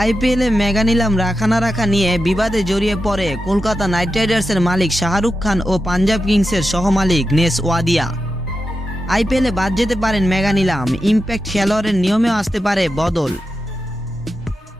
আইপিএলে মেগা নিলাম রাখা না রাখা নিয়ে বিবাদে জড়িয়ে পড়ে কলকাতা নাইট রাইডার্সের মালিক শাহরুখ খান ও পাঞ্জাব কিংসের সহমালিক নেস ওয়াদিয়া। আইপিএলে বাদ যেতে পারেন মেগা নিলাম, ইম্প্যাক্ট খেলোয়াড়ের নিয়মেও আসতে পারে বদল।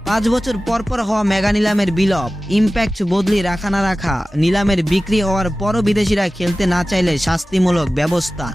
পাঁচ বছর পর পর হওয়া মেগা নিলামের বিলোপ, ইম্প্যাক্ট বদলি রাখা না রাখা, নিলামের বিক্রি হওয়ার পরও বিদেশিরা খেলতে না চাইলে শাস্তিমূলক ব্যবস্থা।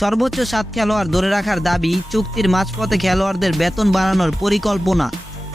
সর্বোচ্চ সাত খেলোয়াড় ধরে রাখার দাবি, চুক্তির মাঝপথে খেলোয়াড়দের বেতন বাড়ানোর পরিকল্পনা।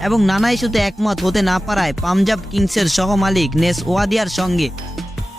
এবং নানা ইস্যুতে একমত হতে না পারায় পাঞ্জাব কিংসের সহমালিক নেস ওয়াদিয়ার সঙ্গে।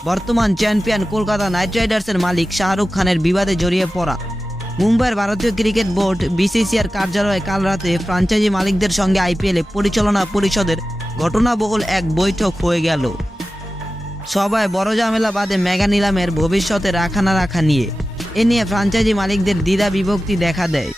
বর্তমান চ্যাম্পিয়ন কলকাতা নাইট রাইডার্সের মালিক শাহরুখ খানের বিবাদে জড়িয়ে পড়া। মুম্বাইয়ের ভারতীয় ক্রিকেট বোর্ড বিসিসিআর কার্যালয়ে কাল রাতে ফ্রাঞ্চাইজি মালিকদের সঙ্গে আইপিএলে পরিচালনা পরিষদের ঘটনাবহুল এক বৈঠক হয়ে গেল। সবাই বড় ঝামেলা বাদে মেগা নিলামের ভবিষ্যতে রাখা না রাখা নিয়ে। এ নিয়ে ফ্রাঞ্চাইজি মালিকদের দ্বিধা বিভক্তি দেখা দেয়।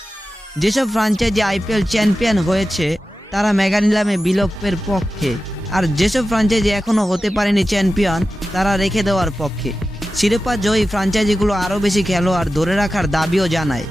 যেসব ফ্রাঞ্চাইজি আইপিএল চ্যাম্পিয়ন হয়েছে তারা মেগা নিলামে বিলোপের পক্ষে। আর যেসব ফ্রাঞ্চাইজি এখনও হতে পারেনি চ্যাম্পিয়ন তারা রেখে দেওয়ার পক্ষে। শিরোপা জয়ী ফ্রাঞ্চাইজিগুলো আরও বেশি খেলোয়াড় ধরে রাখার দাবিও জানায়।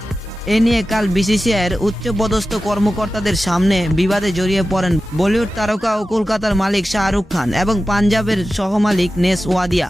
এ নিয়ে কাল বিসিসিআইয়ের উচ্চপদস্থ কর্মকর্তাদের সামনে বিবাদে জড়িয়ে পড়েন বলিউড তারকা ও কলকাতার মালিক শাহরুখ খান এবং পাঞ্জাবের সহমালিক নেস ওয়াদিয়া।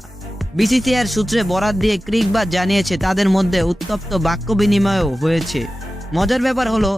বিসিসিআইয়ের সূত্রে বরাত দিয়ে ক্রিকবাজ জানিয়েছে, তাদের মধ্যে উত্তপ্ত বাক্য বিনিময়ও হয়েছে। মজার ব্যাপার হলো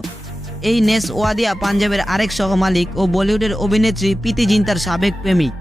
এই নেস ওয়াদিয়া পাঞ্জাবের আরেক সহ মালিক ও বলিউডের অভিনেত্রী প্রীতি জিন্তার সাবেক প্রেমিক।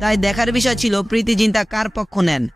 তাই দেখার বিষয় ছিল, প্রীতি জিন্তা কার পক্ষ নেন?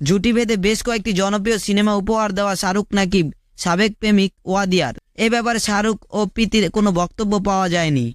জুটি ভেদে বেশ কয়েকটি জনপ্রিয় সিনেমা উপহার দেওয়া শাহরুখ নাকিব, সাবেক প্রেমিক ওয়াদিয়ার। এ ব্যাপারে শাহরুখ ও প্রীতির কোনো বক্তব্য পাওয়া যায়নি।